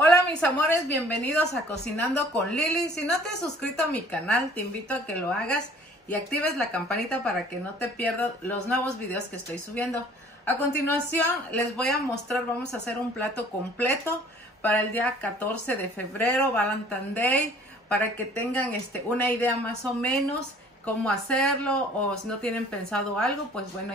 Hola mis amores, bienvenidos a Cocinando con Lili. Si no te has suscrito a mi canal, te invito a que lo hagas y actives la campanita para que no te pierdas los nuevos videos que estoy subiendo. A continuación les voy a mostrar, vamos a hacer un plato completo para el día 14 de febrero, Valentine Day, para que tengan este, una idea más o menos cómo hacerlo o si no tienen pensado algo, pues bueno,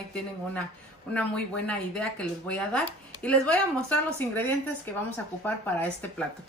ahí tienen una, una muy buena idea que les voy a dar y les voy a mostrar los ingredientes que vamos a ocupar para este plato.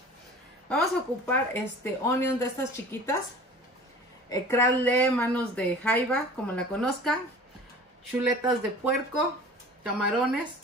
Vamos a ocupar este onion de estas chiquitas, eh, manos de jaiba, como la conozcan, chuletas de puerco, camarones,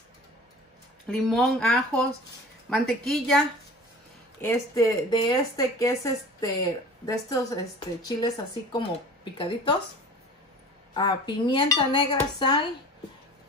limón, ajos, mantequilla, este, de este que es este, de estos este, chiles así como picaditos, ah, pimienta negra, sal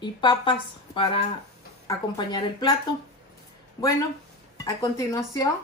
y papas para acompañar el plato. Bueno, a continuación,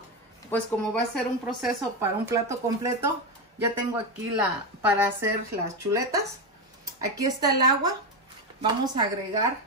pues como va a ser un proceso para un plato completo, ya tengo aquí la para hacer las chuletas. Aquí está el agua. Vamos a agregar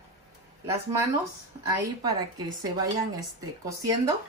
las manos ahí para que se vayan este, cociendo.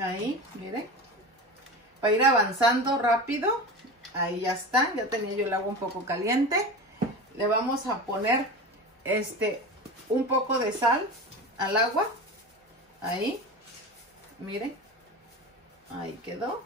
Ahí, miren. Va a ir avanzando rápido. Ahí ya está. Ya tenía yo el agua un poco caliente. Le vamos a poner este un poco de sal al agua. Ahí. Miren. Ahí quedó.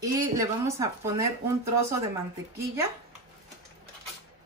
Y le vamos a poner un trozo de mantequilla.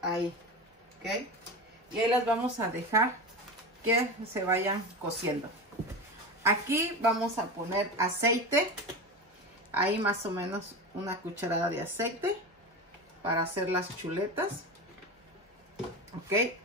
Ahí. ¿Ok? Y ahí las vamos a dejar que se vayan cociendo. Aquí vamos a poner aceite. Ahí más o menos una cucharada de aceite para hacer las chuletas. Ok.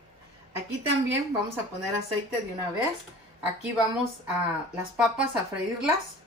Aquí también vamos a poner aceite de una vez. Aquí vamos a las papas a freírlas.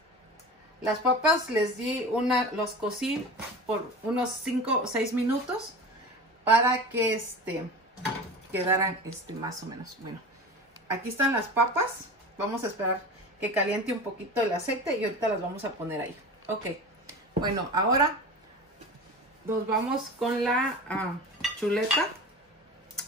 Las papas les di una, los cocí por unos 5 o 6 minutos para que este, quedaran este, más o menos. Bueno, aquí están las papas. Vamos a esperar que caliente un poquito el aceite y ahorita las vamos a poner ahí. Ok, bueno, ahora nos vamos con la uh, chuleta.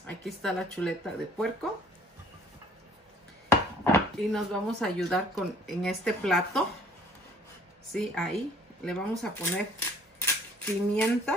Aquí está la chuleta de puerco. Y nos vamos a ayudar con en este plato. Sí, ahí. Le vamos a poner pimienta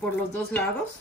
por los dos lados.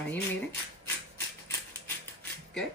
Ahí, miren. Ok.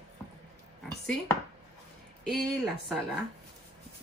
Así. Y la sal. ¿ah?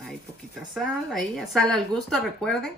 Ahí poquita sal. Ahí. Sal al gusto, recuerden.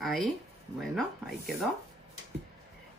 Ahí. Bueno, ahí quedó.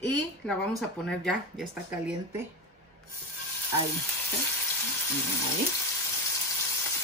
Y la vamos a poner ya. Ya está caliente. Ahí. Ahí.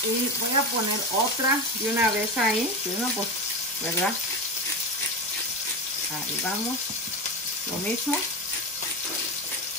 Y voy a poner otra de una vez ahí. Bueno, pues, ¿verdad? Ahí vamos. Lo mismo.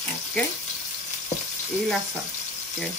Ok. Y la sal. Ok.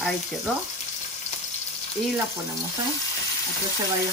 Ahí quedó. Y la ponemos ahí. Aquí se vaya.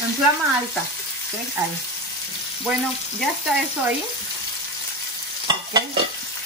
En flama alta. Ok. Ahí. Bueno, ya está eso ahí.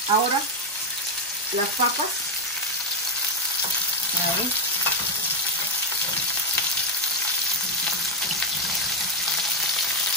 Ahora, las papas. Ahí.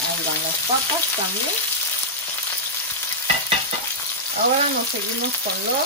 Ahí van las papas también. Ahora nos seguimos con los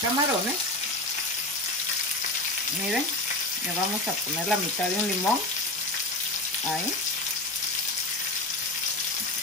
camarones. Miren, le vamos a poner la mitad de un limón. Ahí.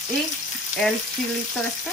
Y el chilito este.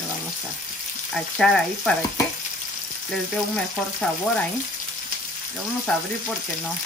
Lo vamos a, echar ahí para que les dé un mejor sabor ahí. Lo vamos a abrir porque no,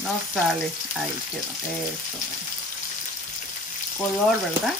no sale. Ahí quedó. Eso. Color, ¿verdad?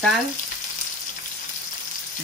Sal.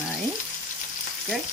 Ahí. Ok.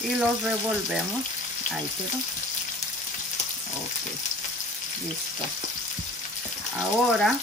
Y los revolvemos. Ahí quedó. Ok. Listo. Ahora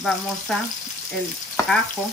vamos a el ajo.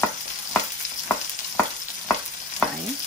Ahí.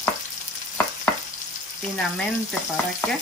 Finamente para que ahí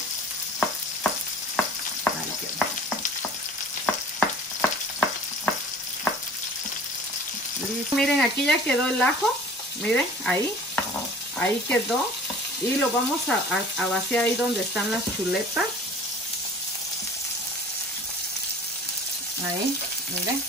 quedó. Miren aquí ya quedó el ajo. Miren ahí. Ahí quedó. Y lo vamos a, a, a vaciar ahí donde están las chuletas ahí miren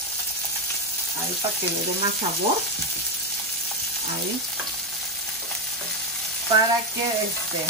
ahí para que le dé más sabor ahí para que este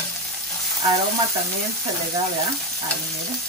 aroma también se le da, ¿verdad? Ahí, miren.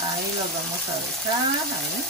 Ahí los vamos a dejar, ahí.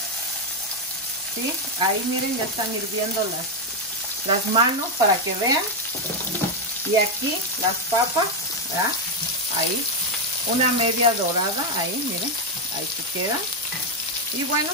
¿Sí? Ahí miren, ya están hirviendo las, manos para que vean. Y aquí las papas, ¿verdad? Ahí. Una media dorada, ahí, miren. Ahí se quedan. Y bueno,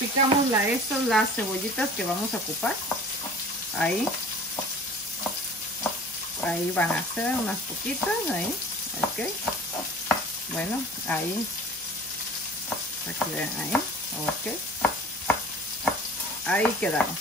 picamos la, estas, las cebollitas que vamos a ocupar. Ahí. Ahí van a ser unas poquitas, ahí. Ok. Bueno, ahí. Aquí ven, ahí. Ok. Ahí quedaron.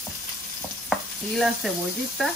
Y las cebollitas,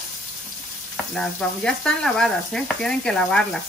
las vamos, ya están lavadas, ¿eh? Tienen que lavarlas.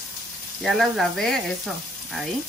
Ya las lavé, eso, ahí.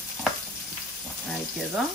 Ahí quedó.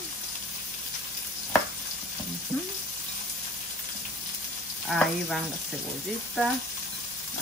Ahí van las cebollitas.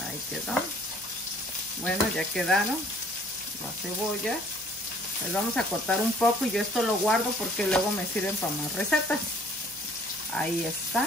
Ahí quedó. Bueno, ya quedaron las cebollas. Les vamos a cortar un poco y yo esto lo guardo porque luego me sirven para más recetas. Ahí está.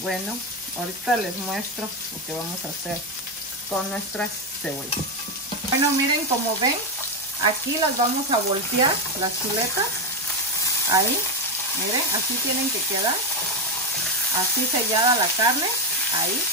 Bueno, ahorita les muestro lo que vamos a hacer con nuestras cebollas. Bueno, miren como ven, aquí las vamos a voltear, las chuletas. Ahí, miren, así tienen que quedar. Así sellada la carne. Ahí.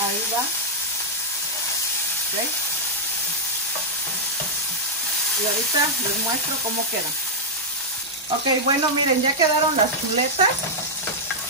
Ahí va. Y ahorita les muestro cómo quedan. Ok, bueno, miren, ya quedaron las chuletas.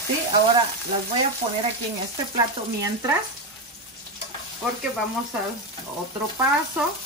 Sí, ahora las voy a poner aquí en este plato mientras. Porque vamos a otro paso.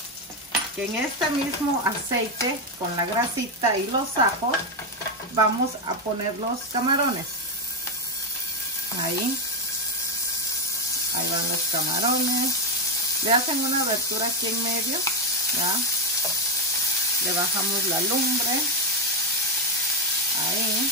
Que en este mismo aceite, con la grasita y los ajos, vamos a poner los camarones. Ahí. Ahí van los camarones. Le hacen una abertura aquí en medio. ¿ya? Le bajamos la lumbre. Ahí.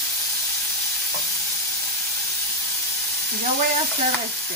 Yo voy a hacer este.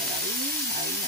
Ahí, ahí,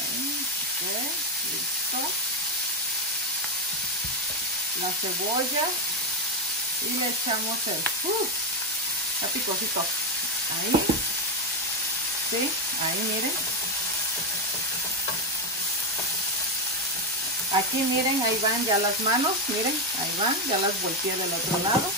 La cebolla. Y le echamos el... Uh, picosito. Ahí. ¿Sí? Ahí miren. Aquí miren, ahí van ya las manos, miren, ahí van, ya las volteé del otro lado.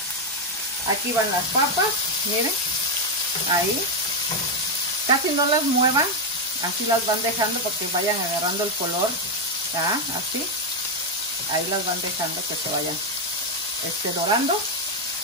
Aquí van las papas, miren, ahí. Casi no las muevan, así las van dejando porque vayan agarrando el color, Así. Ahí las van dejando que se vayan este, dorando.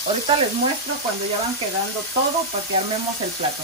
Ahorita les muestro cuando ya van quedando todo para que armemos el plato.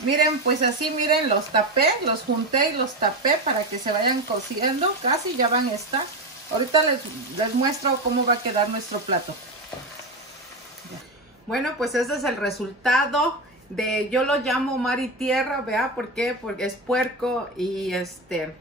Miren, pues así, miren, los tapé, los junté y los tapé para que se vayan cociendo. Casi ya van a. Ahorita les, les muestro cómo va a quedar nuestro plato. Bueno, pues este es el resultado de, yo lo llamo mar y tierra, ¿vea? ¿Por qué? Porque es puerco y este,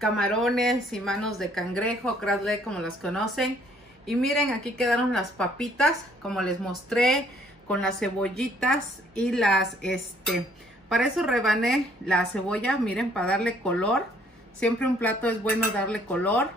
camarones y manos de cangrejo, cradle como las conocen. Y miren, aquí quedaron las papitas, como les mostré con las cebollitas y las, este, para eso rebané la cebolla, miren, para darle color. Siempre un plato es bueno darle color.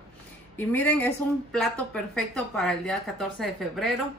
Y miren, es un plato perfecto para el día 14 de febrero.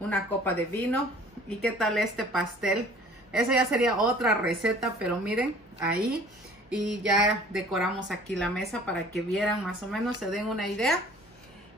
Una copa de vino. ¿Y qué tal este pastel? Esa ya sería otra receta, pero miren, ahí. Y ya decoramos aquí la mesa para que vieran más o menos, se den una idea.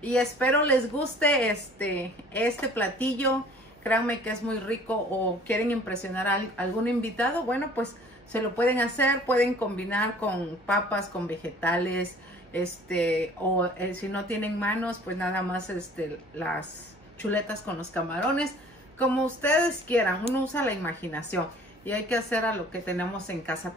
Y espero les guste este, este platillo créanme que es muy rico o quieren impresionar a algún invitado, bueno, pues se lo pueden hacer, pueden combinar con papas, con vegetales, este, o eh, si no tienen manos, pues nada más este, las chuletas con los camarones, como ustedes quieran, uno usa la imaginación y hay que hacer a lo que tenemos en casa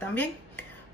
también.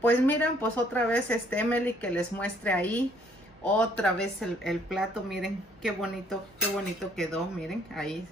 Pues miren, pues otra vez este Emily que les muestre ahí, otra vez el, plato, miren qué bonito, qué bonito quedó, miren, ahí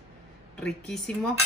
riquísimo.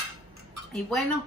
Y bueno,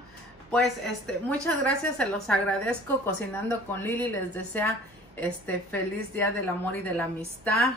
pues este, muchas gracias, se los agradezco. Cocinando con Lili les desea este feliz día del amor y de la amistad.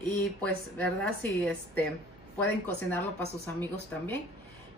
Y pues, ¿verdad? Si este pueden cocinarlo para sus amigos también.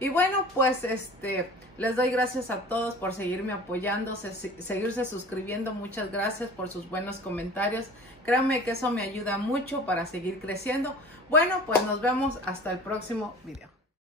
Y bueno, pues este les doy gracias a todos por seguirme apoyando, seguirse suscribiendo. Muchas gracias por sus buenos comentarios. Créanme que eso me ayuda mucho para seguir creciendo. Bueno, pues nos vemos hasta el próximo video.